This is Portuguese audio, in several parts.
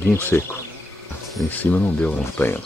Cerradinho seco. Em cima não deu montanha.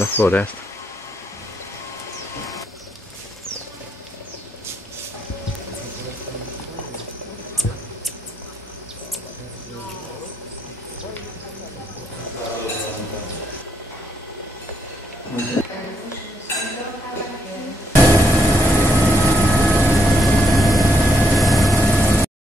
Da floresta. Uhum.